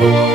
oh